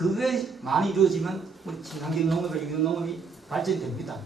그게 많이 이루어지면 우리 친환경 농업과 유기농 농업이 발전됩니다.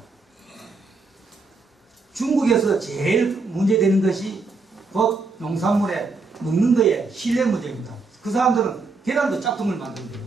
중국에서 제일 문제되는 것이 곧 농산물에 먹는 거에 신뢰 문제입니다. 그 사람들은 계란도 짝퉁을 만든대요.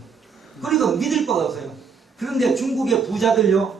그러니까 믿을 바가 없어요. 그런데 중국의 부자들요,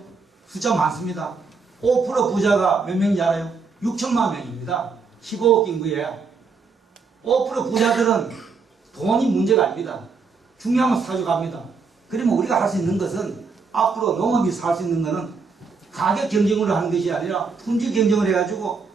숫자 많습니다. 5% 부자가 몇 명인지 알아요? 6천만 명입니다. 15억 인구에. 5% 부자들은 돈이 문제가 아닙니다. 중요한 건 사주갑니다. 그러면 우리가 할 수 있는 것은 앞으로 농업이 살 수 있는 것은 가격 경쟁으로 하는 것이 아니라 품질 경쟁을 해가지고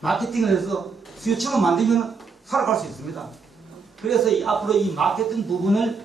마케팅을 해서 수요층을 만들면 살아갈 수 있습니다. 그래서 이 앞으로 이 마케팅 부분을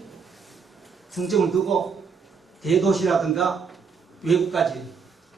중점을 두고 대도시라든가 외국까지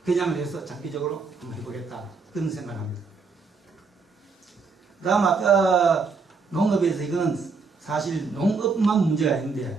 겨냥을 해서 장기적으로 한번 해보겠다. 그런 생각합니다. 그 다음 아까 농업에서 이거는 사실 농업만 문제가 아닌데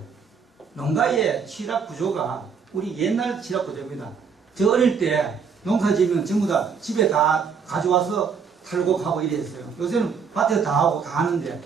농가의 취락 구조가 우리 옛날 취락 구조입니다. 저 어릴 때 농사 지으면 전부 다 집에 다 가져와서 탈곡하고 이랬어요. 요새는 밭에서 다 하고 다 하는데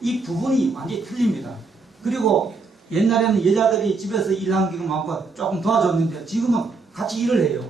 이 부분이 완전히 틀립니다. 그리고 옛날에는 여자들이 집에서 일하는 경우 많고 조금 도와줬는데 지금은 같이 일을 해요.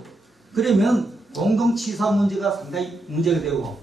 그러면 공동치사 문제가 상당히 문제가 되고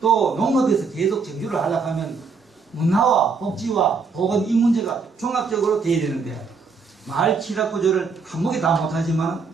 또 농업에서 계속 정규를 하려고 하면 문화와 복지와 보건 이 문제가 종합적으로 돼야 되는데 마을 취락 구조를 한목에 다 못하지만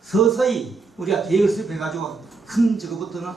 서서히 우리가 계획을 수립해가지고 큰 저거부터는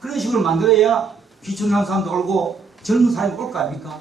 그런 식으로 만들어야 귀촌한 사람도 올고 젊은 사람이 올 거 아닙니까?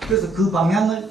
그래서 그 방향을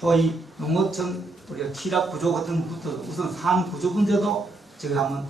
소위 농어촌 우리가 취락 구조 같은 것부터 우선 산 구조 문제도 제가 한번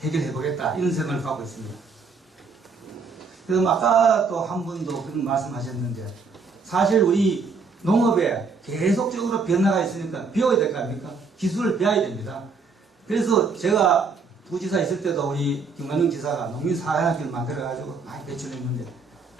해결해 보겠다 이런 생각을 갖고 있습니다. 그럼 아까 또 한 분도 그런 말씀하셨는데 사실 우리 농업에 계속적으로 변화가 있으니까 배워야 될 거 아닙니까? 기술을 배워야 됩니다. 그래서 제가 부지사 있을 때도 우리 김관영 지사가 농민사회학교를 만들어가지고 많이 배출했는데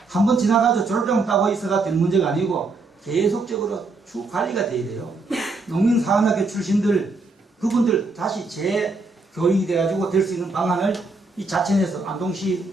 한 번 지나가지고 졸업장 따고 있어가 된 문제가 아니고 계속적으로 쭉 관리가 돼야 돼요. 농민사회학교 출신들 그분들 다시 재교육이 돼가지고 될 수 있는 방안을 이 자체에서 안동시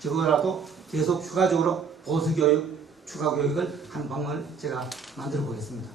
저거라도 계속 추가적으로 보수교육, 추가교육을 하는 방법을 제가 만들어 보겠습니다.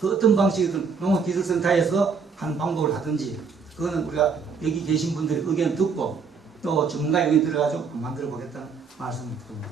그 어떤 방식이든 농업기술센터에서 하는 방법을 하든지 그거는 우리가 여기 계신 분들의 의견 듣고 또 전문가 의견 들어가지고 만들어 보겠다는 말씀을 드립니다.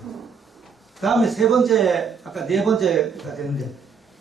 그 다음에 세 번째, 아까 네 번째가 되는데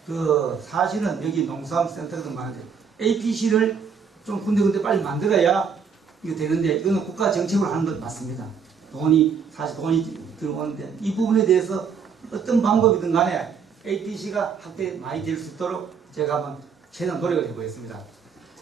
그 사실은 여기 농산센터도 많은데 APC를 좀 군데군데 빨리 만들어야 이거 되는데 이거는 국가 정책으로 하는 건 맞습니다. 돈이 사실 돈이 들어오는데 이 부분에 대해서 어떤 방법이든 간에 APC가 확대 많이 될 수 있도록 제가 한번 최대한 노력을 해보겠습니다.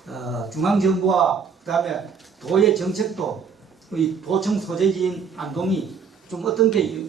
어, 중앙정부와 그 다음에 도의 정책도 우리 도청 소재지인 안동이 좀 어떤 게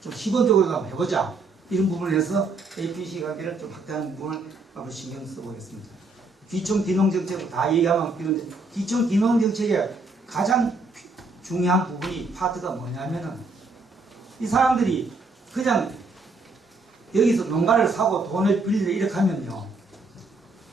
좀 시범적으로 한번 해보자 이런 부분을 해서 APC 관계를 좀 확대하는 부분을 한번 신경 써보겠습니다. 기총 기농 정책 다 얘기하면 그런데 기총 기농 정책의 가장 중요한 부분이 파트가 뭐냐면은 이 사람들이 그냥 여기서 농가를 사고 돈을 빌려 이렇게 하면요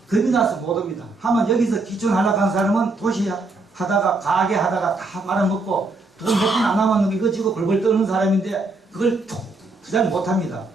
겁이 나서 못 옵니다. 하면 여기서 기존 하려고 한 사람은 도시 하다가 가게 하다가 다 말아먹고 돈 몇 푼 안 남았는 거 이거 지고 벌벌 떠는 사람인데 그걸 툭 투자를 못 합니다.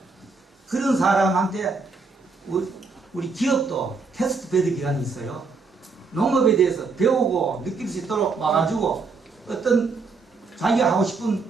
그런 사람한테 우리, 기업도 테스트 베드 기간이 있어요. 농업에 대해서 배우고 느낄 수 있도록 와가지고 어떤 자기가 하고 싶은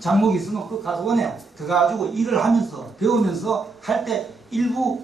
장목이 있으면 그 가수원에 들어가가지고 일을 하면서 배우면서 할 때 일부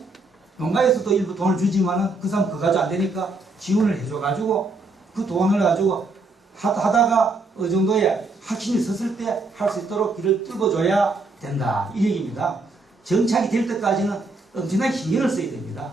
농가에서도 일부 돈을 주지만은 그 사람 그거 가지고 안 되니까 지원을 해줘가지고 그 돈을 가지고 하- 하다가 어느 정도의 확신이 섰을 때 할 수 있도록 길을 뚫어줘야 된다. 이 얘기입니다. 정착이 될 때까지는 엄청나게 신경을 써야 됩니다.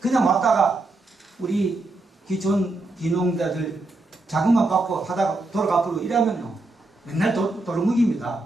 그냥 왔다가 우리 기존 기농자들 자금만 받고 하다가 돌아가버리고 이러면요. 맨날 도, 도루묵입니다.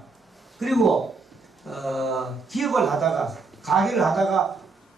그리고 어, 기업을 하다가 가게를 하다가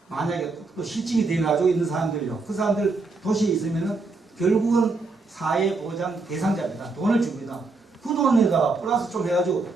만약에 또 실직이 돼가지고 있는 사람들요. 그 사람들 도시에 있으면은 결국은 사회보장 대상자입니다. 돈을 줍니다. 그 돈에다가 플러스 좀 해가지고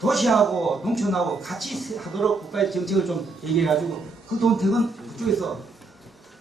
도시하고 농촌하고 같이 하도록 국가의 정책을 좀 얘기해가지고 그 돈택은 그쪽에서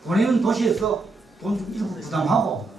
보내는 도시에서 돈 좀 일부 부담하고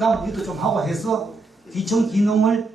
그 다음 우리도 좀 하고 해서 기청 기농을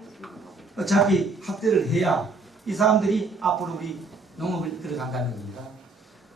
어차피 확대를 해야 이 사람들이 앞으로 우리 농업을 들어간다는 겁니다.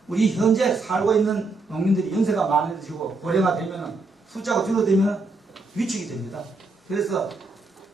우리 현재 살고 있는 농민들이 연세가 많아지고 고령화 되면 숫자가 줄어들면 위축이 됩니다. 그래서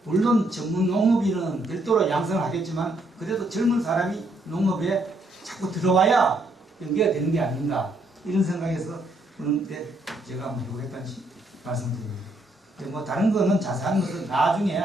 물론 전문 농업인은 별도로 양성을 하겠지만 그래도 젊은 사람이 농업에 자꾸 들어와야 연계가 되는 게 아닌가 이런 생각에서 그런데 제가 한번 해보겠다는 시- 말씀드립니다. 뭐 다른 거는 자세한 것은 나중에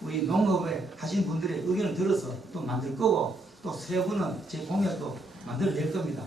우리 농업에 하신 분들의 의견을 들어서 또 만들 거고 또세 분은 제 공약도 만들어낼 겁니다.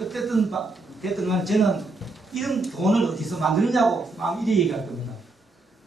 어쨌든 바- 됐든 간에 저는 이런 돈을 어디서 만드느냐고 막 이래 얘기할 겁니다.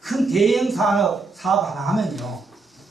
큰 대형 산업 사업 하나 하면요.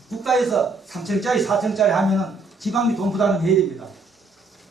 국가에서 3천짜리, 4천짜리 하면은 지방비 돈 부담을 해야 됩니다.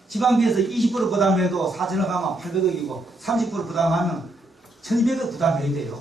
지방비에서 20% 부담해도 4천억 하면 800억이고 30% 부담하면 1200억 부담해야 돼요.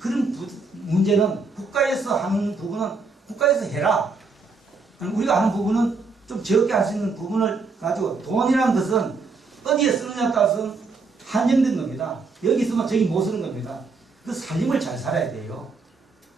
그런 부- 문제는 국가에서 하는 부분은 국가에서 해라. 우리가 하는 부분은 좀 적게 할 수 있는 부분을 가지고 돈이라는 것은 어디에 쓰느냐에 따라서는 한정된 겁니다. 여기 쓰면 저기 못 쓰는 겁니다. 그 살림을 잘 살아야 돼요.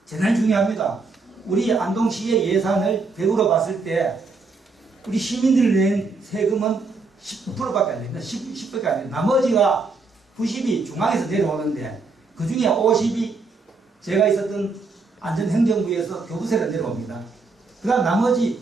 대단히 중요합니다. 우리 안동시의 예산을 100으로 봤을 때 우리 시민들이 낸 세금은 10%밖에 안 됩니다. 10, 10밖에 안 됩니다. 나머지가 90이 중앙에서 내려오는데 그 중에 50이 제가 있었던 안전행정부에서 교부세가 내려옵니다. 그 다음 나머지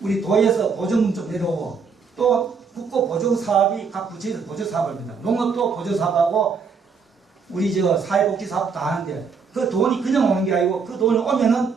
우리 도에서 보조금 좀 내려오고 또 국고 보조 사업이 각 부처에서 보조 사업을 합니다. 농업도 보조 사업하고 우리 저 사회복지 사업 다 하는데 그 돈이 그냥 오는 게 아니고 그 돈이 오면은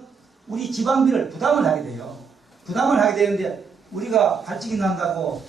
우리 지방비를 부담을 하게 돼요. 부담을 하게 되는데 우리가 갈증이 난다고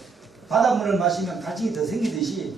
바닷물을 마시면 갈증이 더 생기듯이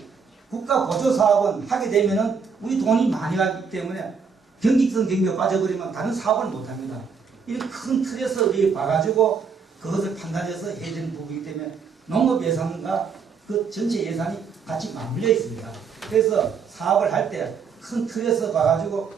국가 보조 사업은 하게 되면은 우리 돈이 많이 가기 때문에 경직성 경비가 빠져버리면 다른 사업을 못 합니다. 이런 큰 틀에서 우리 봐가지고 그것을 판단해서 해야 되는 부분이기 때문에 농업 예산과 그 전체 예산이 같이 맞물려 있습니다. 그래서 사업을 할 때 큰 틀에서 봐가지고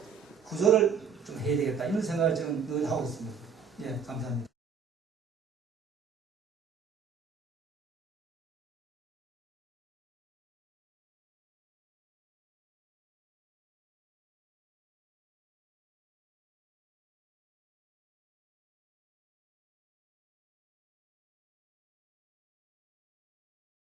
구조를 좀 해야 되겠다 이런 생각을 저는 늘 하고 있습니다. 예, 감사합니다.